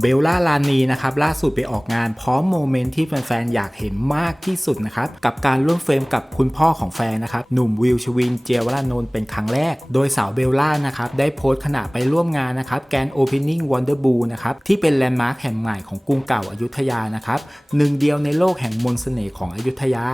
เบลล่าลานีนะครับล่าสุดไปออกงานพร้อมโมเมนต์ที่แฟนๆอยากเห็นมากที่สุดนะครับกับการร่วมเฟรมกับคุณพ่อของแฟนนะครับหนุ่มวิลชวินเจวรานนท์เป็นครั้งแรก โดยสาวเบลล่านะครับได้โพสต์ขณะไปร่วมงานนะครับแกนโอเพนนิ่งวันเดอร์บูนะครับที่เป็นแลนด์มาร์คแห่งใหม่ของกรุงเก่าอายุทยานะครับหนึ่งเดียวในโลกแห่งมนต์เสน่ห์ของอยุธยา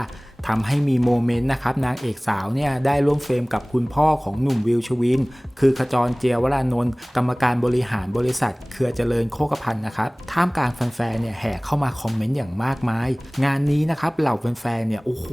ทำให้มีโมเมนต์นะครับนางเอกสาวเนี่ยได้ร่วมเฟรมกับคุณพ่อของหนุ่มวิลชวิน คือขจรเจียวรานนท์กรรมการบริหารบริษัท เครือเจริญโคกพันธ์นะครับท่ามกลางแฟนๆเนี่ยแห่เข้ามาคอมเมนต์อย่างมากมาย งานนี้นะครับเหล่าแฟนๆเนี่ยโอ้โห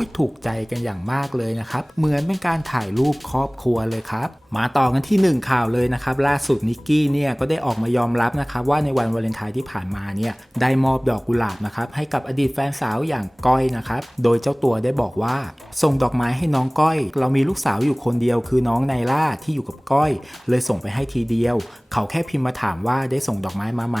ถูกใจกันอย่างมากเลยนะครับเหมือนเป็นการถ่ายรูปครอบครัวเลยครับมาต่อกันที่หนึ่งข่าวเลยนะครับล่าสุดนิกกี้เนี่ยก็ได้ออกมายอมรับนะครับว่าในวันวาเลนไทน์ที่ผ่านมาเนี่ยได้มอบดอกกุหลาบนะครับให้กับอดีตแฟนสาวอย่างก้อยนะครับโดยเจ้าตัวได้บอกว่า ส่งดอกไม้ให้น้องก้อย เรามีลูกสาวอยู่คนเดียวคือน้องไนล่าที่อยู่กับก้อย เลยส่งไปให้ทีเดียว เขาแค่พิมพ์มาถามว่าได้ส่งดอกไม้มาไหม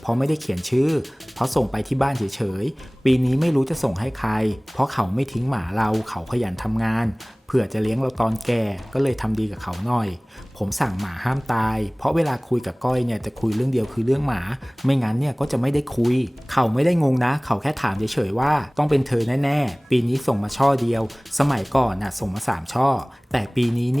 เพราะไม่ได้เขียนชื่อ เพราะส่งไปที่บ้านเฉยๆ ปีนี้ไม่รู้จะส่งให้ใคร เพราะเขาไม่ทิ้งหมาเราเขาขยันทำงาน เผื่อจะเลี้ยงเราตอนแก่ก็เลยทำดีกับเขาหน่อย ผมสั่งหมาห้ามตาย เพราะเวลาคุยกับก้อยเนี่ยจะคุยเรื่องเดียวคือเรื่องหมา ไม่งั้นเนี่ยก็จะไม่ได้คุย เขาไม่ได้งงนะ เขาแค่ถามเฉยๆว่า ต้องเป็นเธอแน่ๆ ปีนี้ส่งมาช่อเดียว สมัยก่อนน่ะส่งมาสามช่อ แต่ปีนี้เ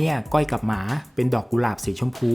นี่ยก้อยกับหมาเป็นดอกกุหลาบสีชมพู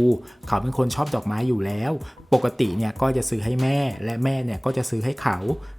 เขาเป็นคนชอบดอกไม้อยู่แล้ว ปกติเนี่ยก็จะซื้อให้แม่และแม่เนี่ยก็จะซื้อให้เขา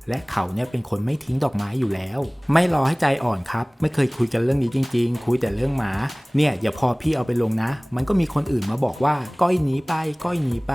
และเขาเนี่ยเป็นคนไม่ทิ้งดอกไม้อยู่แล้ว ไม่รอให้ใจอ่อนครับ ไม่เคยคุยกันเรื่องนี้จริง ๆ คุยแต่เรื่องหมาเนี่ยอย่าพอพี่เอาไปลงนะ มันก็มีคนอื่นมาบอกว่าก้อยหนีไปก้อยหนีไป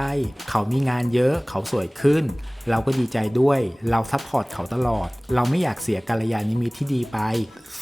เขามีงานเยอะเขาสวยขึ้น เราก็ดีใจด้วย เราซัพพอร์ตเขาตลอด เราไม่อยากเสียกัลยาณมิตรที่ดีไป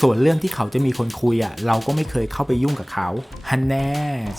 ส่วนเรื่องที่เขาจะมีคนคุยอะเราก็ไม่เคยเข้าไปยุ่งกับเขาฮันแน่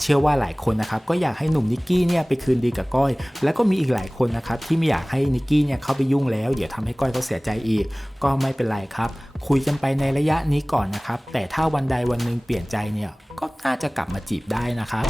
เชื่อว่าหลายคนนะครับก็อยากให้หนุ่มนิกกี้เนี่ยไปคืนดีกับก้อยแล้วก็มีอีกหลายคนนะครับที่ไม่อยากให้นิกกี้เนี่ยเข้าไปยุ่งแล้วเดี๋ยวทำให้ก้อยเขาเสียใจอีก ก็ไม่เป็นไรครับ คุยกันไปในระยะนี้ก่อนนะครับ แต่ถ้าวันใดวันหนึ่งเปลี่ยนใจเนี่ยก็น่าจะกลับมาจีบได้นะครับ